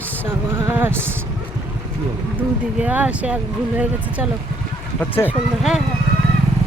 সাবাস। দুদিকে আসে এক ভুল হয়ে গেছে চলো। হচ্ছে? হ্যাঁ হ্যাঁ।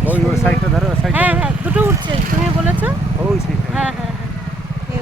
ওই ওই সাইডটা ধরো সাইডটা হ্যাঁ হ্যাঁ দুটো উঠছে তুমি বলেছ? ওই সাইডটা। হ্যাঁ হ্যাঁ হ্যাঁ।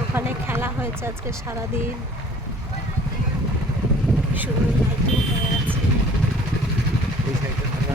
ওখানে খেলা হয়েছে আজকে সারাদিন। সুন্দর আছে।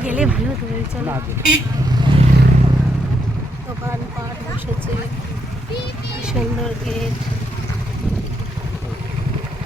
গেলে ভালো বল, চলো। দোকান পাট বসেছে সুন্দর গেট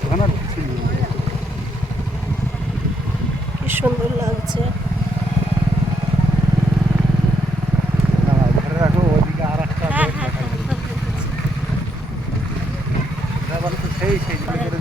ওখানে আর কিছু নেই। কি সুন্দর লাগছে না, ধরে রাখো ওদিকে আর একটা হ্যাঁ হ্যাঁ হ্যাঁ হ্যাঁ। বলো তো সেই সেই দিকে করে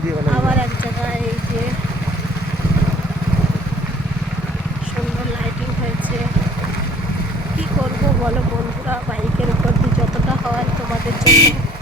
দিয়ে বলো আবার এক জায়গায় এই যে সুন্দর লাইটিং হয়েছে। কি করব বলো বন্ধুরা? বাইকের উপর দিয়ে যতটা হয় তোমাদের জন্য।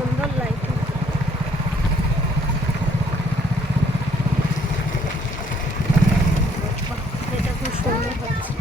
সুন্দর লাইটিং এটা খুব সুন্দর হচ্ছে।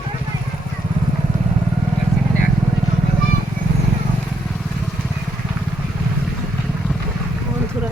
বন্ধুরা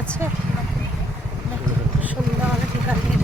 আছে? как